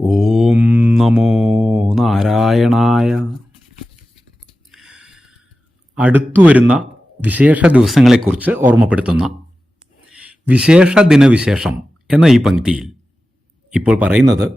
ഓം നമോ നാരായണായ. അടുത്തു വരുന്ന വിശേഷ ദിവസങ്ങളെക്കുറിച്ച് ഓർമ്മപ്പെടുത്തുന്ന വിശേഷ ദിനവിശേഷം എന്ന ഈ പങ്ക്തിയിൽ ഇപ്പോൾ പറയുന്നത്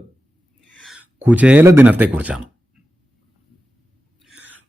കുചേല ദിനത്തെക്കുറിച്ചാണ്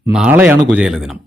നാളെയാണ് കുചേല ദിനം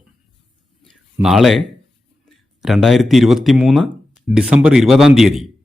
നാളെ രണ്ടായിരത്തി ഇരുപത്തി മൂന്ന് ഡിസംബർ ഇരുപതാം തീയതി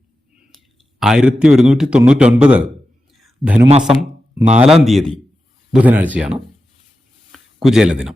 ആയിരത്തി ഒരുന്നൂറ്റി തൊണ്ണൂറ്റൊൻപത് ധനുമാസം നാലാം തീയതി ബുധനാഴ്ചയാണ് കുചേല ദിനം.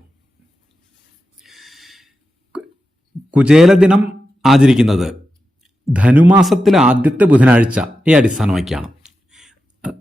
കുചേല ദിനം ആചരിക്കുന്നത് ധനുമാസത്തിലെ ആദ്യത്തെ ബുധനാഴ്ച ഈ അടിസ്ഥാനമാക്കിയാണ്.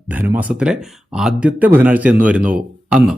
ധനുമാസത്തിലെ ആദ്യത്തെ ബുധനാഴ്ച എന്ന് വരുന്നു അന്ന്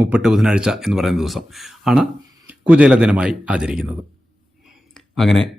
മുപ്പെട്ട് ബുധനാഴ്ച എന്ന് പറയുന്ന ദിവസം ആണ് കുചേല ദിനമായി ആചരിക്കുന്നത്. അങ്ങനെ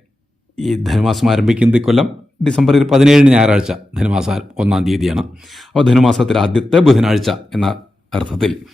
ഈ ധനുമാസം ആരംഭിക്കുന്ന ഇക്കൊല്ലം ഡിസംബർ പതിനേഴിന് ഞായറാഴ്ച ധനുമാസ ഒന്നാം തീയതിയാണ്. അപ്പോൾ ധനുമാസത്തിലെ ആദ്യത്തെ ബുധനാഴ്ച എന്ന അർത്ഥത്തിൽ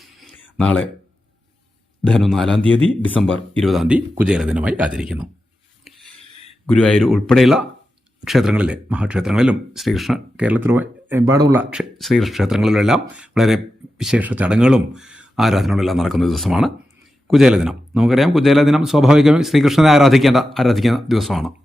നാളെ ധനു നാലാം തീയതി ഡിസംബർ ഇരുപതാം തീയതി കുചേര ദിനമായി ആചരിക്കുന്നു. ഗുരുവായൂർ ഉൾപ്പെടെയുള്ള ക്ഷേത്രങ്ങളിലെ മഹാക്ഷേത്രങ്ങളിലും ശ്രീകൃഷ്ണ കേരളത്തിൽ എമ്പാടുമുള്ള ക്ഷേ- ശ്രീകൃഷ്ണ ക്ഷേത്രങ്ങളിലെല്ലാം വളരെ വിശേഷ ചടങ്ങുകളും ആരാധനകളെല്ലാം നടക്കുന്ന ദിവസമാണ് കുചേല ദിനം. നമുക്കറിയാം കുചേല ദിനം സ്വാഭാവികമായും ശ്രീകൃഷ്ണനെ ആരാധിക്കേണ്ട ആരാധിക്കുന്ന ദിവസമാണ്.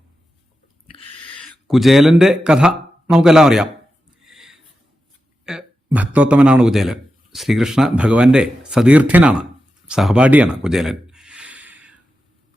കുചേലന്റെ കഥ നമുക്കെല്ലാം അറിയാം. ഭക്തോത്തമനാണ് കുചേലൻ. ശ്രീകൃഷ്ണ ഭഗവാന്റെ സതീർത്ഥ്യനാണ് സഹപാഠിയാണ് കുചേലൻ.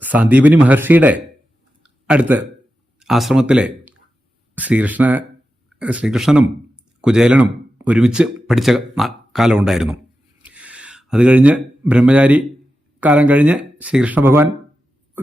സന്ദീപിനി മഹർഷിയുടെ അടുത്ത് ആശ്രമത്തിലെ ശ്രീകൃഷ്ണ ശ്രീകൃഷ്ണനും കുചേലനും ഒരുമിച്ച് പഠിച്ച കാലം കാലമുണ്ടായിരുന്നു അത് കഴിഞ്ഞ് ബ്രഹ്മചാരി കാലം കഴിഞ്ഞ് ശ്രീകൃഷ്ണ ഭഗവാൻ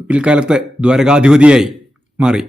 പിൽക്കാലത്ത് ദ്വാരകാധിപതിയായി മാറി.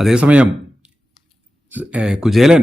അതേസമയം കുചേലൻ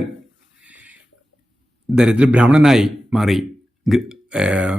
ദരിദ്ര ബ്രാഹ്മണനായി മാറി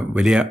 വലിയ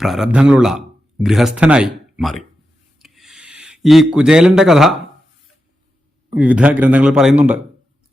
പ്രാരബ്ധങ്ങളുള്ള ഗൃഹസ്ഥനായി മാറി. ഈ കുചേലന്റെ കഥ വിവിധ ഗ്രന്ഥങ്ങളിൽ പറയുന്നുണ്ട്.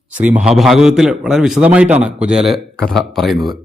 ശ്രീ മഹാഭാഗവതത്തിൽ വളരെ വിശദമായിട്ടാണ് കുചേല കഥ പറയുന്നത്.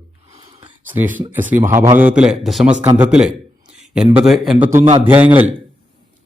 ശ്രീ ശ്രീ മഹാഭാഗവതത്തിലെ ദശമസ്കന്ധത്തിലെ എൺപത് എൺപത്തൊന്ന് അധ്യായങ്ങളിൽ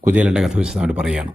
കുചേലന്റെ കഥ വിശദമായിട്ട് പറയുകയാണ്.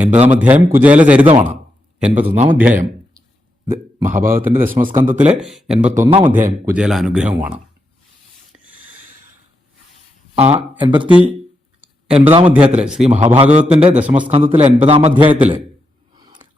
എൺപതാം അധ്യായം കുചേല ചരിതമാണ്. എൺപത്തൊന്നാം അധ്യായം. മഹാഭാരതത്തിന്റെ ദശമസ്കന്ധത്തിലെ എൺപത്തൊന്നാം അധ്യായം കുചേല അനുഗ്രഹവുമാണ്. ആ എൺപത്തി എൺപതാം അധ്യായത്തിലെ ശ്രീ മഹാഭാഗവതത്തിന്റെ ദശമസ്കന്ധത്തിലെ എൺപതാം അധ്യായത്തിലെ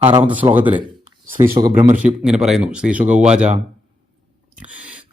ആറാമത്തെ ശ്ലോകത്തിൽ ശ്രീ ശുഖബ്രഹ്മർഷി ഇങ്ങനെ പറയുന്നു. ശ്രീ ശുഖ ഉവാച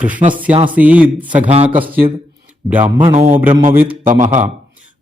കൃഷ്ണസ്യാസീത് സഖാ കശ്ചിത് ബ്രാഹ്മണോ ബ്രഹ്മവിത്തമ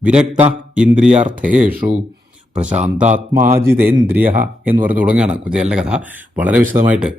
വിരക്ത ഇന്ദ്രിയാർത്ഥേഷു പ്രശാന്താത്മാജിതേന്ദ്രിയ എന്ന് പറഞ്ഞു തുടങ്ങുകയാണ് കുചേലിന്റെ കഥ. വളരെ വിശദമായിട്ട്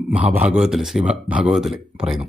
മഹാഭാഗവതത്തിൽ ശ്രീ ഭാഗവതത്തിൽ പറയുന്നു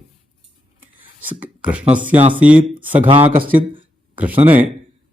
കൃഷ്ണസ്യാസീത് സഖാ കശ്ചിത് കൃഷ്ണന്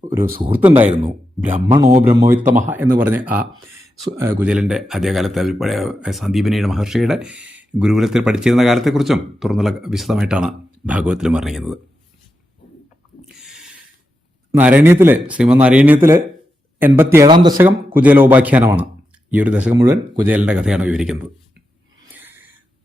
ഒരു സുഹൃത്തുണ്ടായിരുന്നു ബ്രഹ്മണോ ബ്രഹ്മവിത്തമഹ എന്ന് പറഞ്ഞ് ആ കുചേലിന്റെ ആദ്യകാലത്ത് സന്ദീപനിയുടെ മഹർഷിയുടെ ഗുരുകുലത്തിൽ പഠിച്ചിരുന്ന കാലത്തെക്കുറിച്ചും തുറന്നുള്ള വിശദമായിട്ടാണ് ഭാഗവത്തിൽ പറഞ്ഞിരിക്കുന്നത്. നാരായണീയത്തിൽ ശ്രീമദ് നാരായണീയത്തിലെ എൺപത്തിയേഴാം ദശകം കുചേലോപാഖ്യാനമാണ്. ഈ ഒരു ദശകം മുഴുവൻ കുചേലന്റെ കഥയാണ് വിവരിക്കുന്നത്.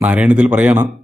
നാരായണത്തിൽ പറയാണ്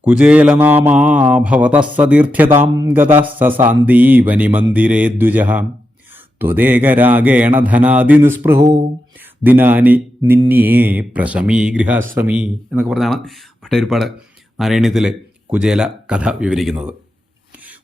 കുചേലനാമാഭവത സതീർത്ഥ്യതാം ഗതഃ സ മന്ദിരേ ദ്വിജ. ത്വദേകരാഗേണ ധനാദി നിസ്പൃഹോ ദിനാനി നിന്യേ പ്രശമീ ഗൃഹാശ്രമി എന്നൊക്കെ പറഞ്ഞാണ് ഭട്ടരിപ്പാട് നാരായണത്തിൽ കുചേല കഥ വിവരിക്കുന്നത്.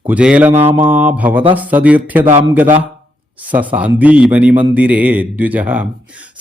കുചേലനാമാ ഭവത സതീർത്ഥ്യതാം ഗത സ സാന്ദീപനി മന്ദിരേ ദ്വിജ.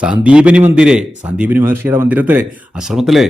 സാന്ദീപനി മന്ദിരേ സാന്ദീപനി മഹർഷിയുടെ മന്ദിരത്തിലെ ആശ്രമത്തിലെ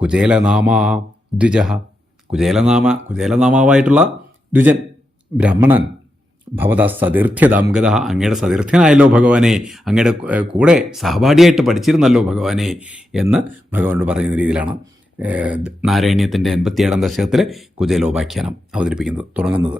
കുചേലനാമ ദ്വിജ. കുചേലനാമ കുചേലനാമാവായിട്ടുള്ള ദ്വിജൻ ബ്രാഹ്മണൻ ഭവത സതീർത്ഥ്യതാംഗത അങ്ങയുടെ സതീർത്ഥ്യനായല്ലോ ഭഗവാനെ അങ്ങയുടെ കൂടെ സഹപാഠിയായിട്ട് പഠിച്ചിരുന്നല്ലോ ഭഗവാനെ എന്ന് ഭഗവാനോട് പറയുന്ന രീതിയിലാണ് നാരായണീയത്തിന്റെ എൺപത്തിയേഴാം ദശകത്തിലെ കുചേലോപാഖ്യാനം അവതരിപ്പിക്കുന്നത് തുടങ്ങുന്നത്.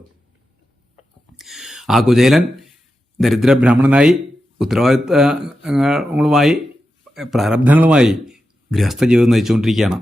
ആ കുചേലൻ ദരിദ്ര ബ്രാഹ്മണനായി ഉത്തരവാദിത്തങ്ങളുമായി പ്രാരബ്ധങ്ങളുമായി ഗൃഹസ്ഥ ജീവിതം നയിച്ചുകൊണ്ടിരിക്കുകയാണ്.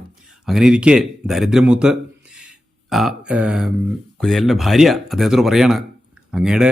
അങ്ങനെ ഇരിക്കെ ദരിദ്രമൂത്ത് ആ കുചേലിന്റെ ഭാര്യ അദ്ദേഹത്തോട് പറയാണ് അങ്ങയുടെ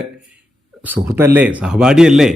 സുഹൃത്തല്ലേ സഹപാഠിയല്ലേ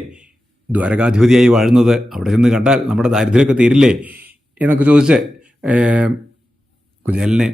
ദ്വാരകാധിപതിയായി വാഴുന്നത് അവിടെ ചെന്ന് കണ്ടാൽ നമ്മുടെ ദാരിദ്ര്യമൊക്കെ തീരില്ലേ? എന്നൊക്കെ ചോദിച്ച് കുചേലനെ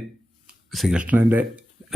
ശ്രീകൃഷ്ണന്റെ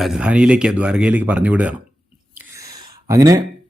രാജധാനിയിലേക്ക് ദ്വാരകയിലേക്ക് പറഞ്ഞു വിടുകയാണ്. അങ്ങനെ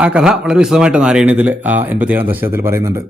ആ കഥ വളരെ വിശദമായിട്ട് നാരായണീയത്തിൽ ആ എൺപത്തിയേഴാം ദശകത്തിൽ പറയുന്നുണ്ട്.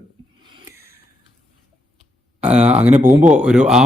അങ്ങനെ പോകുമ്പോൾ ഒരു ആ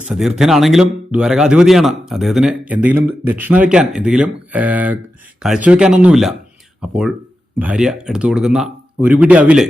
സതീർത്ഥനാണെങ്കിലും ദ്വാരകാധിപതിയാണ്. അദ്ദേഹത്തിന് എന്തെങ്കിലും ദക്ഷിണ വയ്ക്കാൻ എന്തെങ്കിലും കാഴ്ചവെക്കാനൊന്നുമില്ല അപ്പോൾ ഭാര്യ എടുത്തു കൊടുക്കുന്ന ഒരു പിടി അവിൽ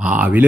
ആ അവിൽ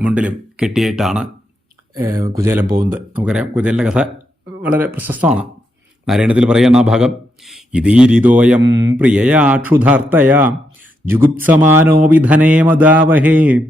മുണ്ടിലും കെട്ടിയിട്ടാണ് കുചേലം പോകുന്നത്. നമുക്കറിയാം കുചേലിന്റെ കഥ വളരെ പ്രശസ്തമാണ്. നാരായണത്തിൽ പറയുന്ന ആ ഭാഗം. ഇതീരിതോയം പ്രിയയാ ക്ഷുധാർത്തയാ ജുഗുപ്സമാനോപി ധനേ മദാവഹേ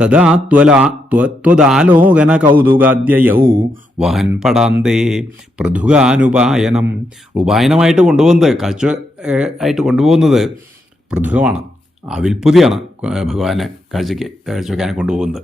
തദാ ത്വലാ ത്വ- ത്വദാലോകന കൗതുകാദ്യയൗ വഹൻ പടാന്തേ പൃഥുകാനുപായനം ഉപായനമായിട്ട് കൊണ്ടുപോകുന്നത് കാഴ്ച ആയിട്ട് കൊണ്ടുപോകുന്നത് പൃഥുകമാണ് അവിൽപ്പുതിയാണ് ഭഗവാനെ കാഴ്ചയ്ക്ക് കാഴ്ചവെക്കാനെ കൊണ്ടുപോകുന്നത്.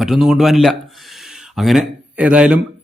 മറ്റൊന്നും കൊണ്ടുപോകാനില്ല. അങ്ങനെ ഏതായാലും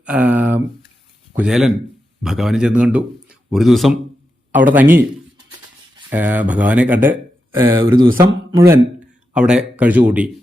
കുചേലൻ ഭഗവാനെ ചെന്ന് കണ്ടു. ഒരു ദിവസം അവിടെ തങ്ങി. ഭഗവാനെ കണ്ട് ഒരു ദിവസം മുഴുവൻ അവിടെ കഴിച്ചുകൂട്ടി.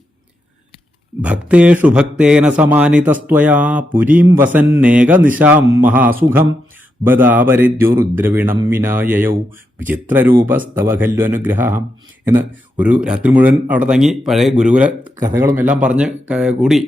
ഭക്തേഷു ഭക്തേന സമാനിതസ്ത്വയാ പുരീം വസന്നേക നിശാം മഹാസുഖം. ബദാപരിദ്യുരുദ്രവിണം വിനായയൗ വിചിത്രരൂപസ്തവ ഖല്വനുഗ്രഹം എന്ന് ഒരു രാത്രി മുഴുവൻ അവിടെ തങ്ങി. പഴയ ഗുരുകുല കഥകളും എല്ലാം പറഞ്ഞ് കൂടി.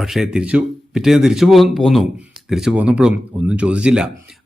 പക്ഷേ തിരിച്ചു പിറ്റേന്ന് തിരിച്ചു പോന്നു. തിരിച്ചു പോന്നപ്പോഴും ഒന്നും ചോദിച്ചില്ല.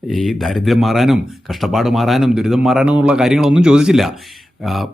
ഈ ദാരിദ്ര്യം മാറാനും കഷ്ടപ്പാട് മാറാനും ദുരിതം മാറാനും എന്നുള്ള കാര്യങ്ങളൊന്നും ചോദിച്ചില്ല.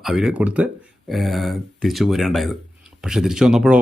അവർ കൊടുത്ത് തിരിച്ചു പോരേണ്ടായത്. പക്ഷെ തിരിച്ചു വന്നപ്പോഴോ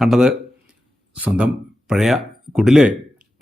കണ്ടത് സ്വന്തം പഴയ കുടിൽ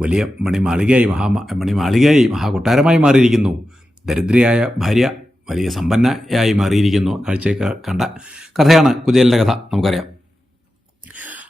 വലിയ മണിമാളികയായി മഹാ മണിമാളികയായി മഹാകൊട്ടാരമായി മാറിയിരിക്കുന്നു. ദരിദ്രയായ ഭാര്യ വലിയ സമ്പന്നയായി മാറിയിരിക്കുന്നു. കാഴ്ചയൊക്കെ കണ്ട കഥയാണ് കുചേലന്റെ കഥ നമുക്കറിയാം.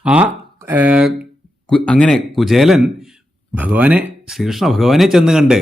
ആ അങ്ങനെ കുചേലൻ ഭഗവാനെ ശ്രീകൃഷ്ണ ഭഗവാനെ ചെന്ന് കണ്ട്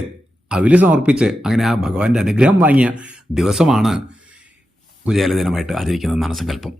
അവിൽ സമർപ്പിച്ച് അങ്ങനെ ആ ഭഗവാന്റെ അനുഗ്രഹം വാങ്ങിയ ദിവസമാണ് കുചേല ദിനമായിട്ട് ആചരിക്കുന്നതെന്നാണ് സങ്കല്പം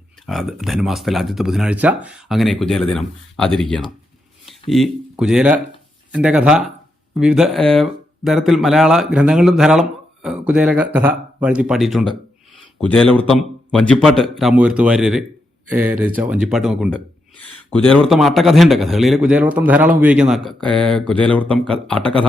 ധനുമാസത്തിൽ ആദ്യത്തെ ബുധനാഴ്ച അങ്ങനെ കുചേല ദിനം ആചരിക്കണം ഈ കുചേലന്റെ കഥ വിവിധ തരത്തിൽ മലയാള ഗ്രന്ഥങ്ങളിലും ധാരാളം കുചേല കഥ വാഴ്ത്തി പാടിയിട്ടുണ്ട് കുചേലവൃത്തം വഞ്ചിപ്പാട്ട് രാമപുരത്ത് വാര്യർ രചിച്ച വഞ്ചിപ്പാട്ട് നമുക്കുണ്ട്. കുചേലവൃത്തം ആട്ടക്കഥയുണ്ട് കഥകളിയിൽ കുചേലവൃത്തം ധാരാളം ഉപയോഗിക്കുന്ന കുചേലവൃത്തം ആട്ടക്കഥ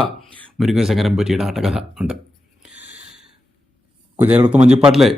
മുരുകശങ്കരൻ പറ്റിയുടെ ആട്ടക്കഥ ഉണ്ട്. കുചേലവൃത്തം വഞ്ചിപ്പാട്ടിലെ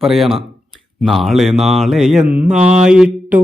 പറയാണ് നാളെ നാളെ എന്നായിട്ടു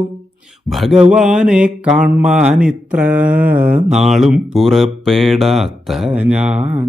ഭഗവാനെ കാണാനിത്ര നാളും പുറപ്പെടാത്ത ഞാൻ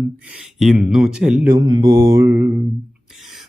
ഇന്നു ചെല്ലുമ്പോൾ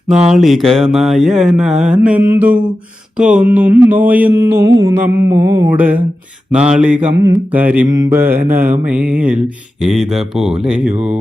നാളിക നയനനെന്തു തോന്നുന്നോ എന്നു നമ്മോട്? നാളികം കരിമ്പനമേൽ എയ്ത പോലെയോ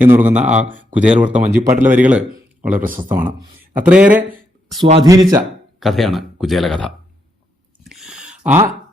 എന്ന് തുടങ്ങുന്ന ആ കുചേർവർത്ത അഞ്ചിപ്പാട്ടിലെ വരികൾ വളരെ പ്രശസ്തമാണ്. അത്രയേറെ സ്വാധീനിച്ച കഥയാണ് കുചേല കഥ. ആ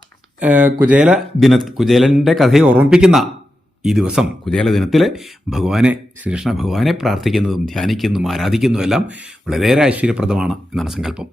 കുചേല ദിന കുചേലന്റെ കഥയെ ഓർമ്മിപ്പിക്കുന്ന ഈ ദിവസം കുചേല ദിനത്തിൽ ഭഗവാനെ ശ്രീകൃഷ്ണ ഭഗവാനെ പ്രാർത്ഥിക്കുന്നതും ധ്യാനിക്കുന്നതും ആരാധിക്കുന്നതും എല്ലാം വളരെയേറെ ഐശ്വര്യപ്രദമാണ് എന്നാണ് സങ്കല്പം.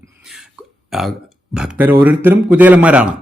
ഭക്തരോരോരുത്തരും കുചേലന്മാരാണ്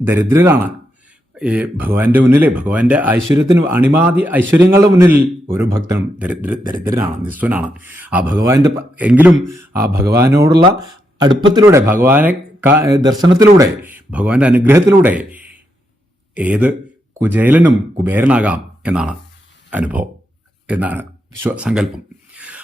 ദരിദ്രരാണ്. ഈ ഭഗവാന്റെ മുന്നിൽ ഭഗവാന്റെ ഐശ്വര്യത്തിന് അണിമാതി ഐശ്വര്യങ്ങളുടെ മുന്നിൽ ഓരോ ഭക്തനും ദരിദ്ര ദരിദ്രനാണ് നിസ്വനാണ്. ആ ഭഗവാന്റെ എങ്കിലും ആ ഭഗവാനോടുള്ള അടുപ്പത്തിലൂടെ ഭഗവാനെ ദർശനത്തിലൂടെ ഭഗവാന്റെ അനുഗ്രഹത്തിലൂടെ ഏത് കുചേലനും കുബേരനാകാം എന്നാണ് അനുഭവം എന്നാണ് വിശ്വ സങ്കല്പം.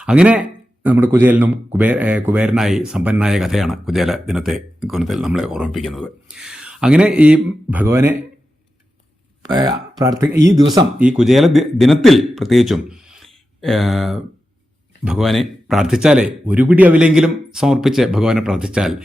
അങ്ങനെ നമ്മുടെ കുചേലനും കുബേ കുബേരനായി സമ്പന്നനായ കഥയാണ് കുചേല ദിനത്തെ ഗുണത്തിൽ നമ്മളെ ഓർമ്മിപ്പിക്കുന്നത്. അങ്ങനെ ഈ ഭഗവാനെ പ്രാർത്ഥി ഈ ദിവസം ഈ കുചേല ദിനത്തിൽ പ്രത്യേകിച്ചും ഭഗവാനെ പ്രാർത്ഥിച്ചാലേ ഒരു പിടി അവിലെങ്കിലും സമർപ്പിച്ച് ഭഗവാനെ പ്രാർത്ഥിച്ചാൽ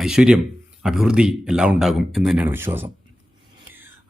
ഐശ്വര്യം അഭിവൃദ്ധി എല്ലാം ഉണ്ടാകും എന്ന് തന്നെയാണ് വിശ്വാസം.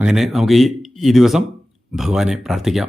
അങ്ങനെ നമുക്ക് ഈ ഈ ദിവസം ഭഗവാനെ പ്രാർത്ഥിക്കാം.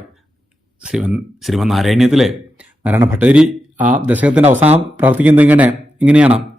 ശ്രീമൻ ശ്രീമൻ നാരായണീയത്തിലെ നാരായണ ഭട്ടതിരി ആ ദശകത്തിന്റെ അവസാനം പ്രാർത്ഥിക്കുന്നത് ഇങ്ങനെ ഇങ്ങനെയാണ്.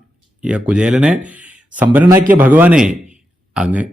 ഈ കുചേലനെ സമ്പന്നനാക്കിയ ഭഗവാനെ അങ്ങ്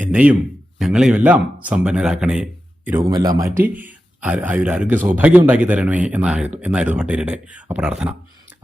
എന്നെയും ഞങ്ങളെയും എല്ലാം സമ്പന്നരാക്കണേ. രോഗമെല്ലാം മാറ്റി ആ- ഒരു ആയുരാരോഗ്യ സൗഭാഗ്യം ഉണ്ടാക്കി തരണമേ എന്നായിരുന്നു എന്നായിരുന്നു ഭട്ടേരിയുടെ ആ പ്രാർത്ഥന.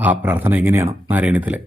ആ പ്രാർത്ഥന എങ്ങനെയാണ് നാരായണത്തിലെ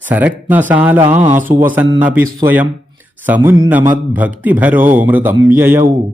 സരത്നശാലാസുവസന്നപി സ്വയം സമുന്നമദ്ഭക്തിഭരോ മൃതം യയൗ.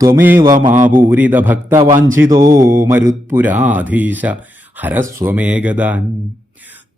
ത്വമേവ മാപൂരിത ഭക്തവാഞ്ചിതോ മരുത്പുരാധീശ ഹരസ്വമേകദാൻ.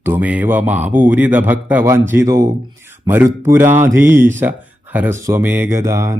ത്വമേവ മാപൂരിത ഭക്തവാഞ്ചിതോ മരുത്പുരാധീശ ഹരസ്വമേകദാൻ.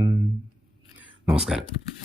നമസ്കാരം.